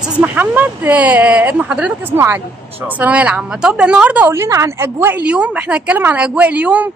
أستاذ محمد آه، ابن حضرتك اسمه علي. إن شاء الله. الثانوية العامة. طب النهارده قول لنا عن أجواء اليوم. إحنا هنتكلم عن أجواء اليوم.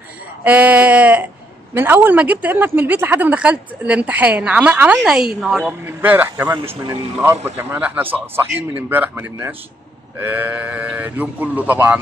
آه، من أول ما جبت ابنك من البيت لحد ما دخلت الامتحان. عم- عملنا إيه النهارده؟ هو من امبارح كمان مش من النهارده كمان. إحنا صاحيين من امبارح ما نمناش. آه اليوم كله طبعا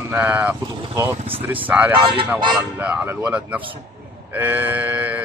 ضغوطات ستريس عالي علينا وعلى على الولد نفسه.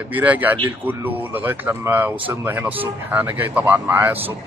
بيراجع الليل كله لغاية لما وصلنا هنا الصبح. أنا جاي طبعا معاه الصبح.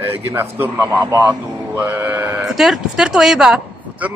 جينا فطرنا مع بعض وفطرنا فطرت فطرتوا إيه بقى؟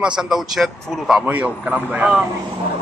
سندوتشات فول وطعمية والكلام ده يعني. آه.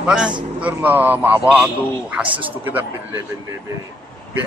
بس فطرنا مع بعض وحسسته كده بال... بال... بال...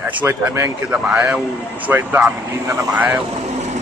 بشوية أمان كده معاه وشوية دعم ليه ان أنا معاه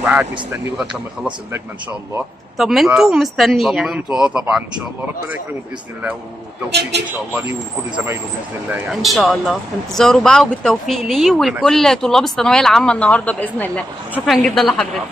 وقاعد مستنيه لغاية لما يخلص اللجنة إن شاء الله. طمنتوا ومستنية يعني. طمنته آه طبعا إن شاء الله. ربنا يكرمه بإذن الله والتوفيق إن شاء الله ليه ولكل زمايله بإذن الله يعني. إن شاء الله. في انتظاره بقى وبالتوفيق ليه ولكل طلاب الثانوية العامة النهارده بإذن الله. شكرا جدا لحضرتك.